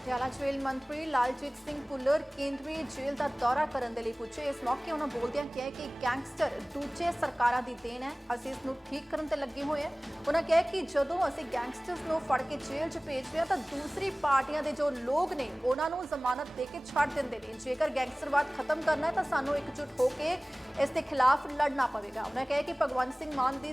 ਪਟਿਆਲਾ ਜੇਲ੍ਹ ਮੰਤਰੀ ਲਾਲਜੀਤ ਸਿੰਘ ਭੁੱਲਰ ਕੇਂਦਰੀ ਜੇਲ੍ਹ ਦਾ ਦੌਰਾ ਕਰਨ ਦੇ ਲਈ ਪੁੱਜੇ ਇਸ ਮੌਕੇ ਉਹਨਾਂ ਬੋਲਦਿਆਂ ਕਿਹਾ ਕਿ ਗੈਂਗਸਟਰ ਦੂਜੇ ਸਰਕਾਰਾਂ ਦੀ ਦੇਣ ਹੈ। ਅਸੀਂ ਇਸ ਨੂੰ ਠੀਕ ਕਰਨ ਤੇ ਲੱਗੇ ਹੋਏ ਹਾਂ। ਉਹਨਾਂ ਕਿਹਾ ਕਿ ਜਦੋਂ ਅਸੀਂ ਗੈਂਗਸਟਰਸ ਨੂੰ ਫੜ ਕੇ ਜੇਲ੍ਹ 'ਚ ਭੇਜਦੇ ਹਾਂ ਤਾਂ ਦੂਸਰੀ ਪਾਰਟੀਆਂ ਦੇ ਜੋ ਲੋਕ ਨੇ, ਉਹਨਾਂ ਨੂੰ ਜ਼ਮਾਨਤ ਦੇ ਕੇ ਛੱਡ ਦਿੰਦੇ ਨੇ। ਜੇਕਰ ਗੈਂਗਸਟਰਵਾਦ ਖਤਮ ਕਰਨਾ ਹੈ ਤਾਂ ਸਾਨੂੰ ਇਕਜੁੱਟ ਹੋ ਕੇ ਇਸ ਦੇ ਖਿਲਾਫ ਲੜਨਾ ਪਵੇਗਾ। ਉਹਨਾਂ ਕਿਹਾ ਕਿ ਭਗਵੰਤ ਸਿੰਘ ਮਾਨ ਦੀ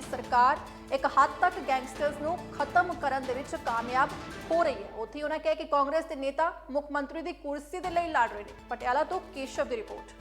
ਸਰਕਾਰ ਇੱਕ ਹੱਦ ਤੱਕ ਗੈਂਗਸਟਰਸ ਨੂੰ ਖਤਮ ਕਰਨ ਦੇ ਵਿੱਚ ਕਾਮਯਾਬ ਹੋ ਰਹੀ ਹੈ। ਉੱਥੇ ਹੀ ਉਹਨਾਂ ਕਿਹਾ ਕਿ ਕਾਂਗਰਸ ਦੇ ਨੇਤਾ ਮੁੱਖ ਮੰਤਰੀ ਦੀ ਕੁਰਸੀ ਦੇ ਲਈ ਲੜ ਰਹੇ ਨੇ। ਪਟਿਆਲਾ ਤੋਂ ਕੇਸ਼ਵ ਦੀ ਰਿਪੋਰਟ।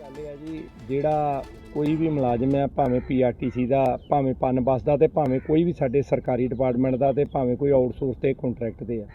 ਗੱਲ ਇਹ ਹੈ ਜੀ, ਜਿਹੜਾ ਕੋਈ ਵੀ ਮੁਲਾਜ਼ਮ ਹੈ, ਭਾਵੇਂ ਪੀਆਰਟੀਸੀ ਦਾ, ਭਾਵੇਂ ਪਨ ਬੱਸ ਦਾ ਤੇ ਭਾਵੇਂ ਕੋਈ ਵੀ ਸਾਡੇ ਸਰਕਾਰੀ ਡਿਪਾਰਟਮੈਂਟ ਦਾ ਤੇ ਭਾਵੇਂ ਕੋਈ ਆਊਟਸੋਰਸ ਤੇ ਕੰਟਰੈਕਟ ਤੇ ਆ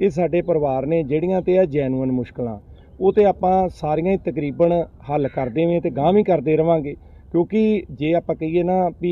ਇਹ ਸਾਡੇ ਪਰਿਵਾਰ ਨੇ ਜਿਹੜੀਆਂ ਤੇ ਆ ਜੈਨੂਇਨ ਮੁਸ਼ਕਲਾਂ, ਉਹ ਤੇ ਆਪਾਂ ਸਾਰੀਆਂ ਹੀ ਤਕਰੀਬਨ ਹੱਲ ਕਰਦੇ ਵੇਂ ਤੇ ਗਾਂਹ ਵੀ ਕਰਦੇ ਰਵਾਂਗੇ। ਕਿਉਂਕਿ ਜੇ ਆਪਾਂ ਕਹੀਏ ਨਾ ਵੀ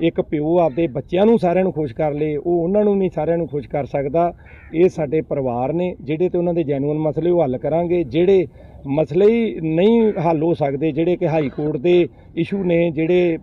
ਇੱਕ ਪਿਓ ਆਪਦੇ ਬੱਚਿਆਂ ਨੂੰ ਸਾਰਿਆਂ ਨੂੰ ਖੁਸ਼ ਕਰ ਲੇ, ਉਹ ਉਹਨਾਂ ਨੂੰ ਨਹੀਂ ਸਾਰਿਆਂ ਨੂੰ ਖੁਸ਼ ਕਰ ਸਕਦਾ। ਇਹ ਸਾਡੇ ਪਰਿਵਾਰ ਨੇ, ਜਿਹੜੇ ਤੇ ਉਹਨਾਂ ਦੇ ਜੈਨੂਅਨ ਮਸਲੇ ਉਹ ਹੱਲ ਕਰਾਂਗੇ, ਜਿਹੜੇ ਮਸਲੇ ਹੀ ਨਹੀਂ ਹੱਲ ਹੋ ਸਕਦੇ, ਜਿਹੜੇ ਕਿ ਹਾਈ ਕੋਰਟ ਦੇ ਇਸ਼ੂ ਨੇ, ਜਿਹੜੇ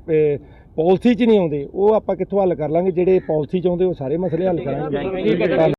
ਪਾਲਿਸੀ 'ਚ ਨਹੀਂ ਆਉਂਦੇ, ਉਹ ਆਪਾਂ ਕਿੱਥੋਂ ਹੱਲ ਕਰ ਲਾਂਗੇ, ਜਿਹੜੇ ਪਾਲਿਸੀ 'ਚ ਆਉਂਦੇ ਉਹ ਸਾਰੇ ਮਸਲੇ ਹੱਲ ਕਰਾਂਗੇ।